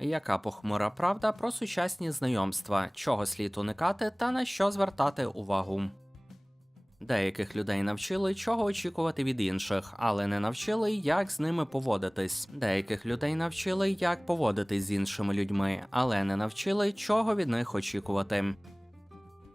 Яка похмура правда про сучасні знайомства, чого слід уникати та на що звертати увагу? Деяких людей навчили, чого очікувати від інших, але не навчили, як з ними поводитись. Деяких людей навчили, як поводитись з іншими людьми, але не навчили, чого від них очікувати.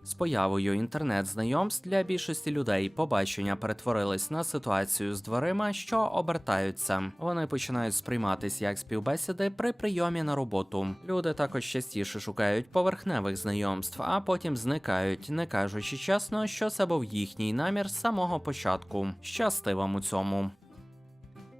З появою інтернет-знайомств для більшості людей побачення перетворились на ситуацію з дверима, що обертаються. Вони починають сприйматись як співбесіди при прийомі на роботу. Люди також частіше шукають поверхневих знайомств, а потім зникають, не кажучи чесно, що це був їхній намір з самого початку. Щасти вам у цьому.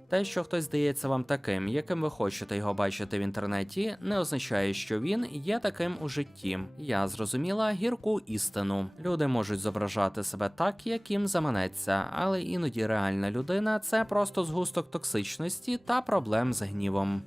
Те, що хтось здається вам таким, яким ви хочете його бачити в інтернеті, не означає, що він є таким у житті. Я зрозуміла гірку істину. Люди можуть зображати себе так, як їм заманеться, але іноді реальна людина це просто згусток токсичності та проблем з гнівом.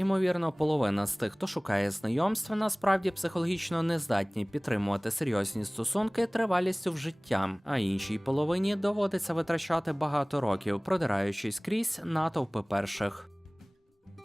Ймовірно, половина з тих, хто шукає знайомства, насправді психологічно не здатні підтримувати серйозні стосунки тривалістю в життя, а іншій половині доводиться витрачати багато років, продираючись крізь натовпи перших.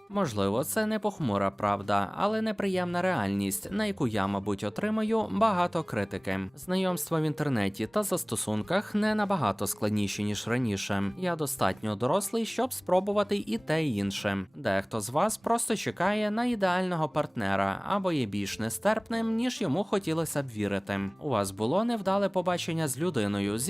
Можливо, це не похмура правда, але неприємна реальність, на яку я, мабуть, отримаю багато критики. Знайомства в інтернеті та застосунках не набагато складніші ніж раніше. Я достатньо дорослий, щоб спробувати і те і інше. Дехто з вас просто чекає на ідеального партнера або є більш нестерпним, ніж йому хотілося б вірити. У вас було невдале побачення з людиною, з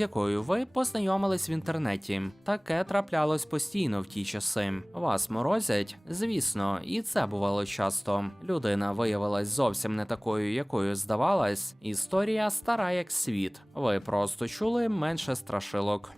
якою ви познайомились в інтернеті. Таке траплялось постійно в ті часи. Вас морозять. Звісно, і це бувало часто. Людина виявилась зовсім не такою, якою здавалась. Історія стара як світ. Ви просто чули менше страшилок.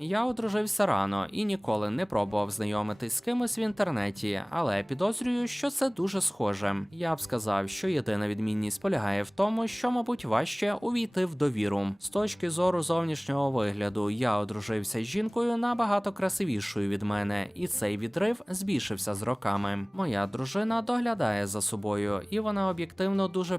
Я одружився рано і ніколи не пробував знайомитись з кимось в інтернеті, але підозрюю, що це дуже схоже. Я б сказав, що єдина відмінність полягає в тому, що, мабуть, важче увійти в довіру. З точки зору зовнішнього вигляду, я одружився з жінкою набагато красивішою від мене, і цей відрив збільшився з роками. Моя дружина доглядає за собою, і вона об'єктивно дуже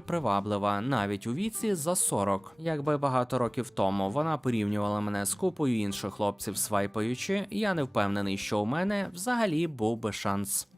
приваблива, навіть у віці за 40. Якби багато років тому вона порівнювала мене з купою інших хлопців свайпаючи, я не впевнений, що у мене взагалі був би шанс.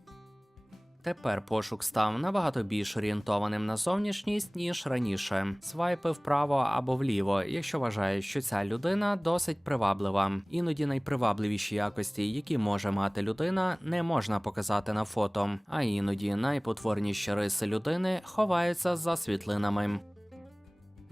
Тепер пошук став набагато більш орієнтованим на зовнішність, ніж раніше. Свайпи вправо або вліво, якщо вважаєш, що ця людина досить приваблива. Іноді найпривабливіші якості, які може мати людина, не можна показати на фото, а іноді найпотворніші риси людини ховаються за світлинами.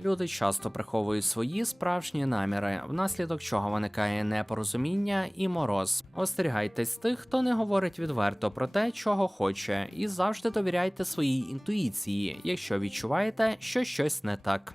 Люди часто приховують свої справжні наміри, внаслідок чого виникає непорозуміння і мороз. Остерігайтесь тих, хто не говорить відверто про те, чого хоче, і завжди довіряйте своїй інтуїції, якщо відчуваєте, що щось не так.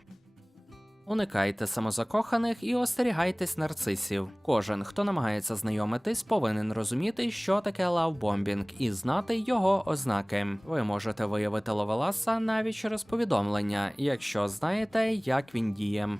Уникайте самозакоханих і остерігайтесь нарцисів. Кожен, хто намагається знайомитись, повинен розуміти, що таке лавбомбінг, і знати його ознаки. Ви можете виявити ловеласа навіть через повідомлення, якщо знаєте, як він діє.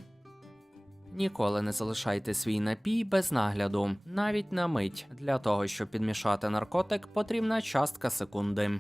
Ніколи не залишайте свій напій без нагляду, навіть на мить. Для того, щоб підмішати наркотик, потрібна частка секунди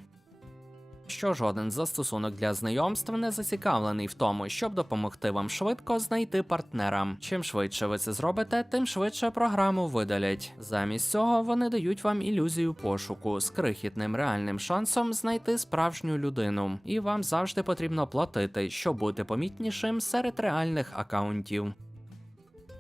що жоден застосунок для знайомств не зацікавлений в тому, щоб допомогти вам швидко знайти партнера. Чим швидше ви це зробите, тим швидше програму видалять. Замість цього вони дають вам ілюзію пошуку з крихітним реальним шансом знайти справжню людину, і вам завжди потрібно платити, щоб бути помітнішим серед реальних акаунтів.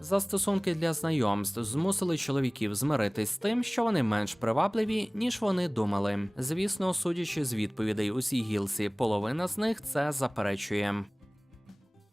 Застосунки для знайомств змусили чоловіків змиритись з тим, що вони менш привабливі, ніж вони думали. Звісно, судячи з відповідей у гілці, половина з них це заперечує.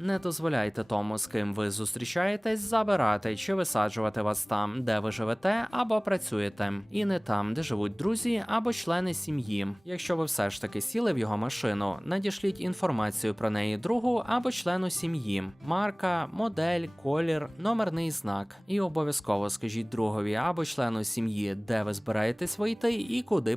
Не дозволяйте тому, з ким ви зустрічаєтесь, забирати чи висаджувати вас там, де ви живете або працюєте, і не там, де живуть друзі або члени сім'ї. Якщо ви все ж таки сіли в його машину, надішліть інформацію про неї другу або члену сім'ї, марка, модель, колір, номерний знак. І обов'язково скажіть другові або члену сім'ї, де ви збираєтесь вийти і куди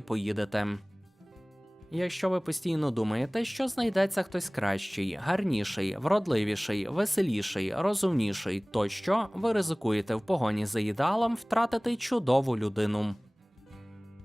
поїдете. Якщо ви постійно думаєте, що знайдеться хтось кращий, гарніший, вродливіший, веселіший, розумніший, тощо ви ризикуєте в погоні за ідеалом втратити чудову людину.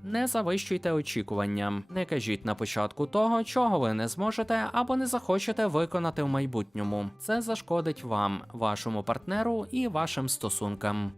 Не завищуйте очікування, не кажіть на початку того, чого ви не зможете або не захочете виконати в майбутньому. Це зашкодить вам, вашому партнеру і вашим стосункам.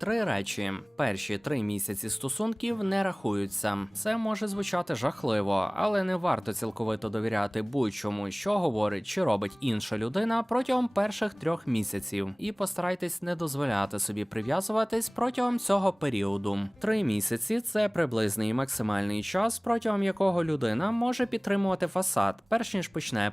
Три речі: перші три місяці стосунків не рахуються. Це може звучати жахливо, але не варто цілковито довіряти будь-чому, що говорить чи робить інша людина протягом перших трьох місяців. І постарайтесь не дозволяти собі прив'язуватись протягом цього періоду. Три місяці це приблизний максимальний час, протягом якого людина може підтримувати фасад, перш ніж почне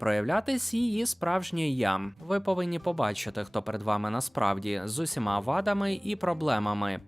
проявлятись її справжнє я. Ви повинні побачити, хто перед вами насправді з усіма вадами і проблемами,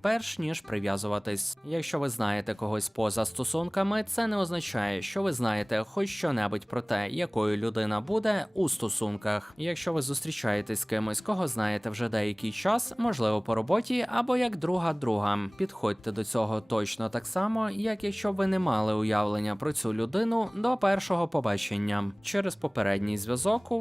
перш ніж прив'язуватись. Якщо ви знаєте когось поза стосунками, це не означає, що ви знаєте хоч що-небудь про те, якою людина буде у стосунках. Якщо ви зустрічаєтесь з кимось, кого знаєте вже деякий час, можливо, по роботі або як друга друга, підходьте до цього точно так само, як якщо ви не мали уявлення про цю людину до першого побачення. Через попередній зв'язок у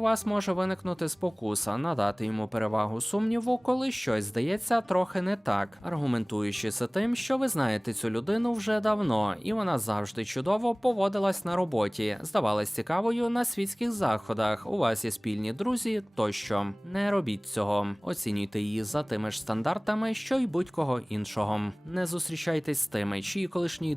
вас може виникнути спокуса надати йому перевагу сумніву, коли щось здається трохи не так, аргументуючи це тим, що ви знаєте цю людину вже давно, і вона завжди чудово поводилась на роботі, здавалась цікавою на світських заходах. У вас є спільні друзі тощо. Не робіть цього. Оцінюйте її за тими ж стандартами, що й будь-кого іншого. Не зустрічайтесь з тими, чиї колишні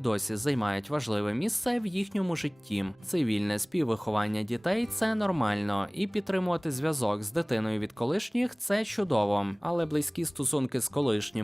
досі займають важливе місце в їхньому житті. Цивільне співвиховання дітей це нормально, і підтримувати зв'язок з дитиною від колишніх це чудово. Але близькі стосунки з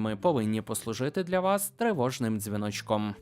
колишніми повинні послужити для вас тривожним дзвіночком.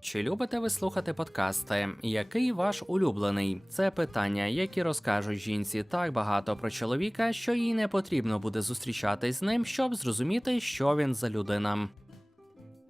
Чи любите ви слухати подкасти? Який ваш улюблений? Це питання, які розкажуть жінці так багато про чоловіка, що їй не потрібно буде зустрічатись з ним, щоб зрозуміти, що він за людина.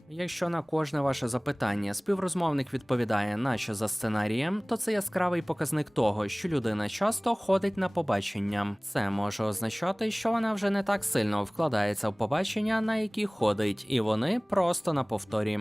Якщо на кожне ваше запитання співрозмовник відповідає, наче за сценарієм, то це яскравий показник того, що людина часто ходить на побачення. Це може означати, що вона вже не так сильно вкладається в побачення, на які ходить, і вони просто на повторі.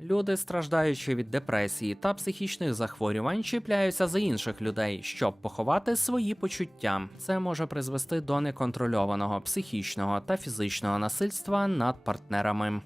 Люди, страждаючи від депресії та психічних захворювань, чіпляються за інших людей, щоб поховати свої почуття. Це може призвести до неконтрольованого психічного та фізичного насильства над партнерами.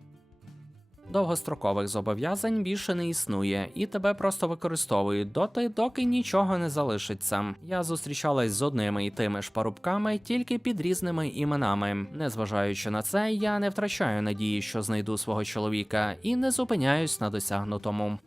Довгострокових зобов'язань більше не існує, і тебе просто використовують доти, доки нічого не залишиться. Я зустрічалась з одними і тими ж парубками, тільки під різними іменами. Незважаючи на це, я не втрачаю надії, що знайду свого чоловіка, і не зупиняюсь на досягнутому.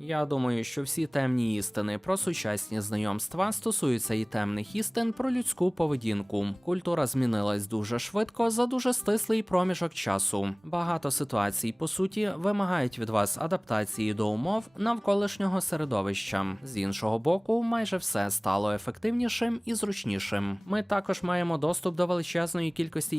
Я думаю, що всі темні істини про сучасні знайомства стосуються і темних істин про людську поведінку. Культура змінилась дуже швидко за дуже стислий проміжок часу. Багато ситуацій, по суті, вимагають від вас адаптації до умов навколишнього середовища. З іншого боку, майже все стало ефективнішим і зручнішим. Ми також маємо доступ до величезної кількості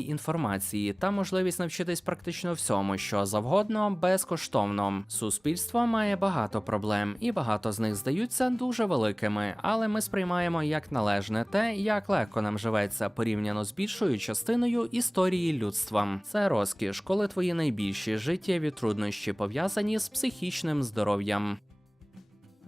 інформації та можливість навчитись практично всьому, що завгодно, безкоштовно. Суспільство має багато проблем, і багато з них здаються дуже великими, але ми сприймаємо як належне те, як легко нам живеться порівняно з більшою частиною історії людства. Це розкіш, коли твої найбільші життєві труднощі пов'язані з психічним здоров'ям.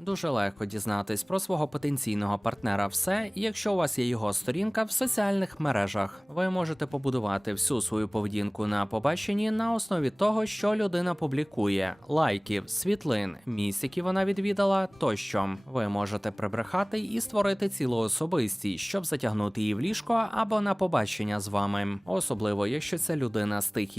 Дуже легко дізнатись про свого потенційного партнера все, якщо у вас є його сторінка в соціальних мережах. Ви можете побудувати всю свою поведінку на побаченні на основі того, що людина публікує, лайків, світлин, місць, які вона відвідала, тощо. Ви можете прибрехати і створити цілу особистість, щоб затягнути її в ліжко або на побачення з вами. Особливо, якщо це людина з тих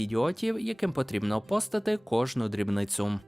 ідіотів, яким потрібно постити кожну дрібницю.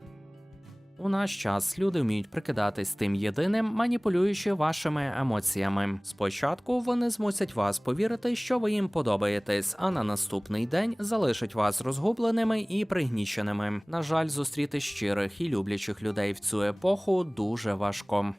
У наш час люди вміють прикидатись тим єдиним, маніпулюючи вашими емоціями. Спочатку вони змусять вас повірити, що ви їм подобаєтесь, а на наступний день залишать вас розгубленими і пригніченими. На жаль, зустріти щирих і люблячих людей в цю епоху дуже важко.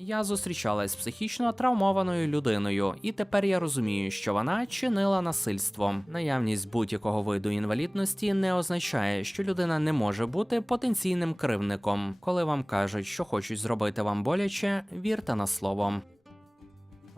Я зустрічалась з психічно травмованою людиною, і тепер я розумію, що вона чинила насильство. Наявність будь-якого виду інвалідності не означає, що людина не може бути потенційним кривником. Коли вам кажуть, що хочуть зробити вам боляче, вірте на слово.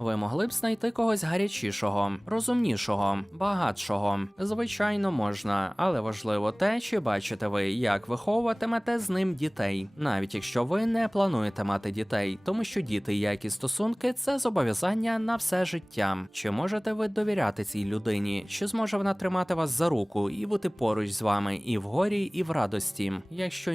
Ви могли б знайти когось гарячішого, розумнішого, багатшого. Звичайно, можна, але важливо те, чи бачите ви, як виховуватимете з ним дітей, навіть якщо ви не плануєте мати дітей, тому що діти, як і стосунки, це зобов'язання на все життя. Чи можете ви довіряти цій людині? Чи зможе вона тримати вас за руку і бути поруч з вами і в горі, і в радості? Якщо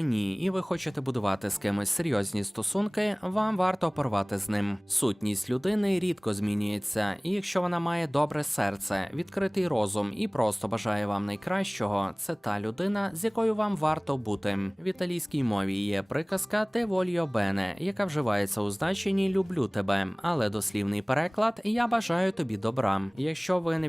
ні, і ви хочете будувати з кимось серйозні стосунки, вам варто порвати з ним. Сутність людини рідко рідко змінюється, і якщо вона має добре серце, відкритий розум і просто бажає вам найкращого, це та людина, з якою вам варто бути. В італійській мові є приказка «Те voglio bene», яка вживається у значенні люблю тебе, але дослівний переклад я бажаю тобі добра. Якщо ви не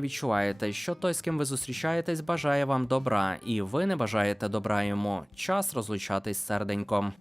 відчуваєте, що той, з ким ви зустрічаєтесь, бажає вам добра, і ви не бажаєте добра йому, час розлучатись серденьком.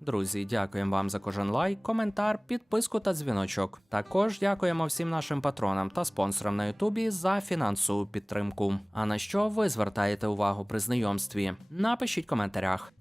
Друзі, дякуємо вам за кожен лайк, коментар, підписку та дзвіночок. Також дякуємо всім нашим патронам та спонсорам на Ютубі за фінансову підтримку. А на що ви звертаєте увагу при знайомстві? Напишіть в коментарях.